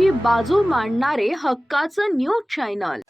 जनतेची बाजू मांडणारे हक्काचं न्यूज चॅनल.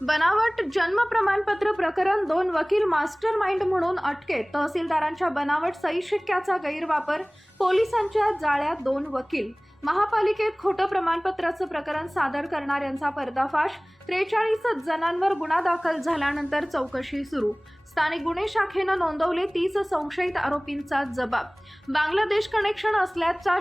बनावट जन्म प्रमाणपत्र प्रकरण दोन वकील मास्टर माइंड म्हणून अटकेत. तहसीलदारांच्या बनावट सही शिक्क्याचा गैरवापर पोलिसांच्या जाळ्यात दोन वकील. महापालिकेत खोटं प्रमाणपत्राचं प्रकरण सादर करणाऱ्यांचा पर्दाफाश त्रेचाळीस जणांवर गुन्हा दाखल झाल्यानंतर चौकशी सुरू. स्थानिक गुन्हे शाखेनं नोंदवले तीस संशयित आरोपींचा जबाब. बांगलादेश कनेक्शन असल्याच्या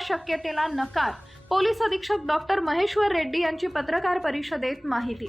शक्यतेला नकार. पोलीस अधीक्षक डॉक्टर महेश्वर रेड्डी यांची पत्रकार परिषदेत माहिती.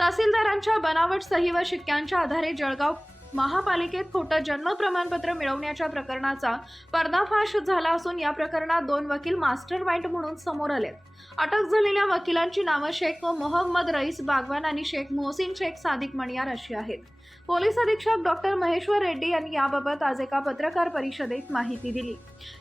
तहसीलदारांच्या बनावट सही व शिक्क्यांच्या आधारे जळगाव महापालिकेत खोटं जन्म प्रमाणपत्र मिळवण्याच्या प्रकरणाचा पर्दाफाश झाला असून या प्रकरणात दोन वकील मास्टर माइंड म्हणून समोर आले अटक झालेल्या वकिलांची नावं शेख मोहम्मद रईस बागवान आणि शेख मोहसिन शेख सादिक मणियार अशी आहेत. पोलीस अधीक्षक डॉक्टर महेश्वर रेड्डी यांनी याबाबत आज एका पत्रकार परिषदेत माहिती दिली.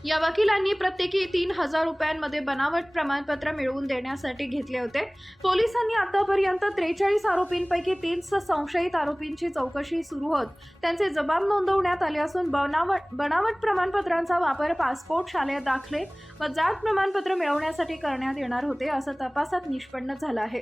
या वकिलांनी प्रत्येकी तीन हजार रुपयांमध्ये बनावट प्रमाणपत्र मिळवून देण्यासाठी घेतले होते. पोलिसांनी आतापर्यंत त्रेचाळीस आरोपींपैकी तीन संशयित आरोपींची चौकशी सुरू होत. त्यांचे जबाब नोंदवण्यात आले असून बनावट बनावट प्रमाणपत्रांचा वापर पासपोर्ट शालेय दाखले व जात प्रमाणपत्र मिळवण्यासाठी करण्यात येणार होते असं तपासात निष्पन्न झालं आहे.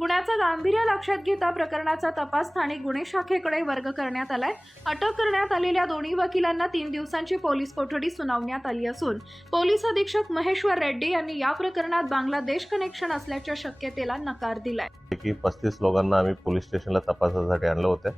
गुन्ह्याचं गांभीर्य लक्षात घेता प्रकरणाचा तपास स्थानिक गुन्हे कोठडीकडे वर्ग करण्यात आलाय. अटक करण्यात आलेल्या दोन्ही वकिलांना तीन दिवसांची पोलीस कोठडी सुनावण्यात आली असून पोलीस अधीक्षक महेश्वर रेड्डी यांनी या प्रकरणात बांगलादेश कनेक्शन असल्याच्या शक्यतेला नकार दिलाय. की पस्तीस लोकांना आम्ही पोलीस स्टेशनला तपासासाठी आणलं होतं.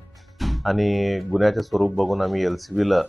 आणि गुन्ह्याचे स्वरूप बघून आम्ही एल सी बीला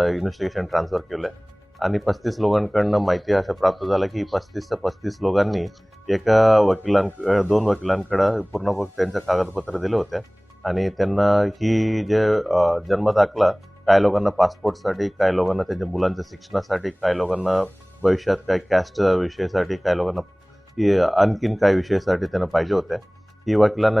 इन्व्हेस्टिगेशन ट्रान्सफर केलं आहे आणि पस्तीस लोकांकडनं माहिती अशा प्राप्त झालं की पस्तीस ते पस्तीस लोकांनी एका वकिलांक दोन वकिलांकडं पूर्ण त्यांचं कागदपत्र दिले होते. आणि त्यांना ही जे जन्म जन्मदाखला काय लोकांना पासपोर्टसाठी काय लोकांना त्यांच्या मुलांच्या शिक्षणासाठी काय लोकांना भविष्यात काय कॅस्ट विषयासाठी काय लोकांना आणखीन काय विषयासाठी त्यांना पाहिजे होत्या ही वकिलांना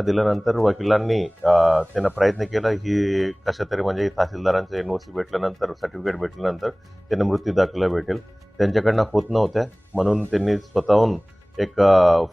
दिल्यानंतर वकिलांनी त्यांना प्रयत्न केला. ही कशा तरी म्हणजे तहसीलदारांचं एन ओ सी भेटल्यानंतर सर्टिफिकेट भेटल्यानंतर त्यांना मृत्यू दाखला भेटेल. त्यांच्याकडनं होत नव्हत्या म्हणून त्यांनी स्वतःहून एक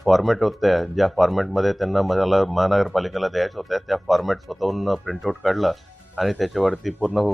फॉर्मॅट होत्या ज्या फॉर्मॅटमध्ये त्यांना मला महानगरपालिकेला द्यायचं होत्या त्या फॉर्मॅट स्वतःहून प्रिंटआउट काढला आणि त्याच्यावरती पूर्ण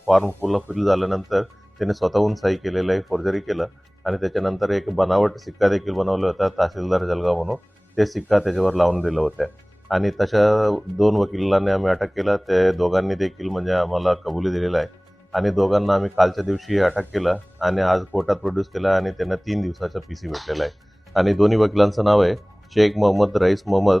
फॉर्म पूर्ण फिल झाल्यानंतर त्यांनी स्वतःहून सही केलेलं आहे फोर्जरी केलं आणि त्याच्यानंतर एक बनावट सिक्का देखील बनवला होता तहसीलदार जलगाव म्हणून. ते सिक्का त्याच्यावर लावून दिलं होतं आणि तशा दोन वकिलांनी आम्ही अटक केला. ते दोघांनी देखील म्हणजे आम्हाला कबुली दिलेलं आहे. आणि दोघांना आम्ही कालच्या दिवशी अटक केलं आणि आज कोर्टात प्रोड्यूस केला आणि त्यांना तीन दिवसाचा पी सी भेटलेला आहे. आणि दोन्ही वकिलांचं नाव आहे शेख मोहम्मद रईस मोहम्मद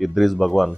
इद्रिस भगवान.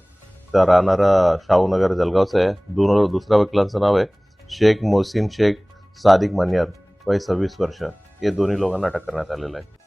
तर राहणारा शाहूनगर जळगावचं आहे. दोन दुसऱ्या वकिलांचं नाव आहे शेख मोहसिन शेख सादिक मनियार. वय सव्वीस वर्ष. हे दोन्ही लोकांना अटक करण्यात आलेलं आहे?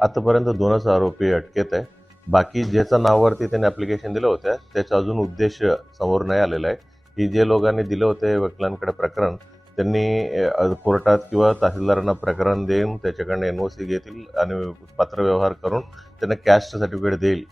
आतापर्यंत दोनच आरोपी अटकेत आहे? बाकी ज्याच्या नावावरती त्यांनी ॲप्लिकेशन दिलं होतं त्याचा अजून उद्देश समोर नाही आलेला आहे. की जे लोकांनी दिलं होते वकिलांकडे प्रकरण त्यांनी कोर्टात किंवा तहसीलदारांना प्रकरण देऊन त्याच्याकडनं एन ओ सी घेतील आणि पत्रव्यवहार करून त्यांना कॅस्ट सर्टिफिकेट देईल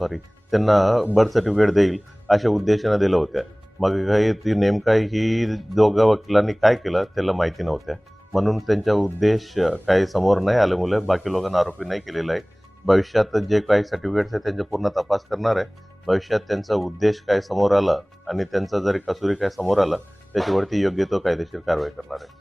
सॉरी त्यांना बर्थ सर्टिफिकेट देईल अशा उद्देशानं दिलं होत्या. मग काही ती नेमकाय ही दोघं वकिलांनी काय केलं त्याला माहिती नव्हत्या. म्हणून त्यांचा उद्देश काही समोर नाही आल्यामुळे बाकी लोकांना आरोपी नाही केलेला आहे. भविष्यात जे काही सर्टिफिकेट्स आहेत त्यांचा पूर्ण तपास करणार आहे. भविष्यात त्यांचा उद्देश काय समोर आला आणि त्यांचा जरी कसुरी काय समोर आला त्याच्यावरती योग्य तो कायदेशीर कारवाई करणार आहे.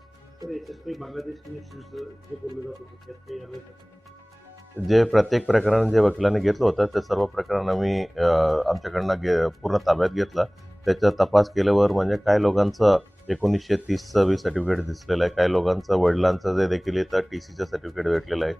जे प्रत्येक प्रकरण जे वकिलांनी घेतलं होतं ते सर्व प्रकरण आम्ही आमच्याकडनं गे पूर्ण ताब्यात घेतला. त्याचा तपास केल्यावर म्हणजे काय लोकांचं एकोणीसशे तीसचं वी सर्टिफिकेट दिसलेलं आहे काही लोकांचं वडिलांचं जे देखील येतं टी सीचं सर्टिफिकेट भेटलेलं आहे.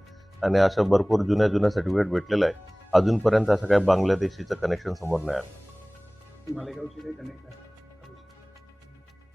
आणि अशा भरपूर जुन्या जुन्या सर्टिफिकेट भेटलेलं आहे. अजूनपर्यंत असं काय बांगलादेशीचं कनेक्शन समोर नाही आलं.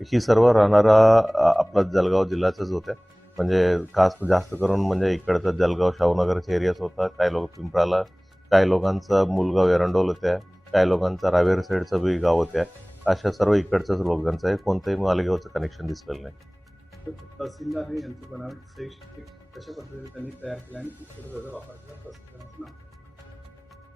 ही सर्व राहणारा आपला जळगाव जिल्ह्याचंच होत्या म्हणजे खास जास्त करून म्हणजे इकडचं जळगाव शाहूनगरचे एरियाच होता काही लोक पिंपराला काही लोकांचा मुलगाव एरंडोल होत्या काही लोकांचा रावेर साईडचं बी गाव होत्या अशा सर्व इकडच्याच लोकांचं आहे. कोणतंही मालेगावचं कनेक्शन दिसलेलं नाही. तहसीलदार हे यांचं बनावट कशा पद्धतीने त्यांनी तयार केला आणि कुठे त्याचा वापर केला तहसीलदारांचं नाव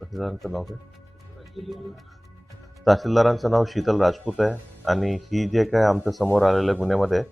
तहसीलदारांचं नाव काय? तहसीलदारांचं नाव शीतल राजपूत आहे आणि ही जे काय आमच्यासमोर आलेल्या गुन्ह्यामध्ये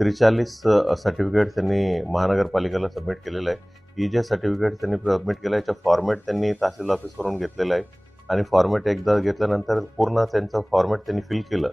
त्रेचाळीस सर्टिफिकेट त्यांनी महानगरपालिकेला सबमिट केलेलं आहे. ही जे सर्टिफिकेट त्यांनी सबमिट केलं आहे याच्या फॉर्मॅट त्यांनी तहसील ऑफिसवरून घेतलेलं आहे. आणि फॉर्मॅट एकदा घेतल्यानंतर पूर्ण त्यांचं फॉर्मॅट त्यांनी फिल केलं.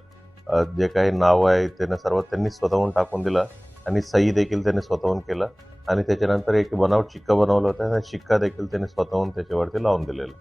जे काही नाव आहे त्यानं सर्व त्यांनी स्वतःहून टाकून दिलं आणि सही देखील त्यांनी स्वतःहून केलं. आणि त्याच्यानंतर एक बनावट शिक्का बनवलं होतं आणि शिक्का देखील त्यांनी स्वतःहून त्याच्यावरती लावून दिलेलं.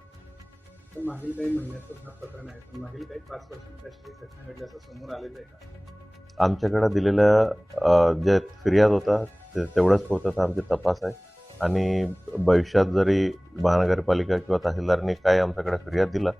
तर मागील काही महिन्याचं हा प्रकरण आहे पण मागील काही पाच वर्षांत अशी घटना घडली असं समोर आलेलं आहे का? आमच्याकडे दिलेलं जे फिर्याद होता ते तेवढंच पोहोचत तर आमचे तपास आहे. आणि भविष्यात जरी महानगरपालिका किंवा तहसीलदारांनी काय आमच्याकडे फिर्याद दिला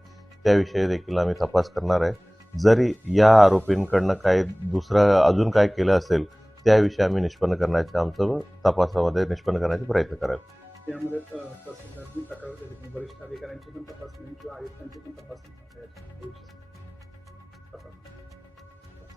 त्याविषयी देखील आम्ही तपास करणार आहे. जरी या आरोपींकडनं काय दुसरं अजून काय केलं असेल त्याविषयी आम्ही निष्पन्न करण्याचे आमचं तपासामध्ये निष्पन्न करण्याचे प्रयत्न कराल. त्यामध्ये तहसीलदारांनी तक्रार केली की वरिष्ठ अधिकाऱ्यांची पण तपासणी किंवा आयुक्तांची पण तपासणी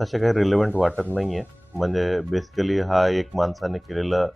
तसे काही रिलेव्हंट वाटत नाही आहे म्हणजे बेसिकली हा एक माणसाने केलेला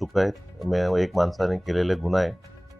चूक आहे. एक माणसाने केलेले गुन्हा आहे.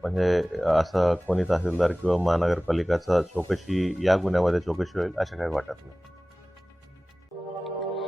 म्हणजे असं कोणी तहसीलदार किंवा महानगरपालिकाचा चौकशी या गुन्ह्यामध्ये चौकशी होईल असं काही वाटत नाही.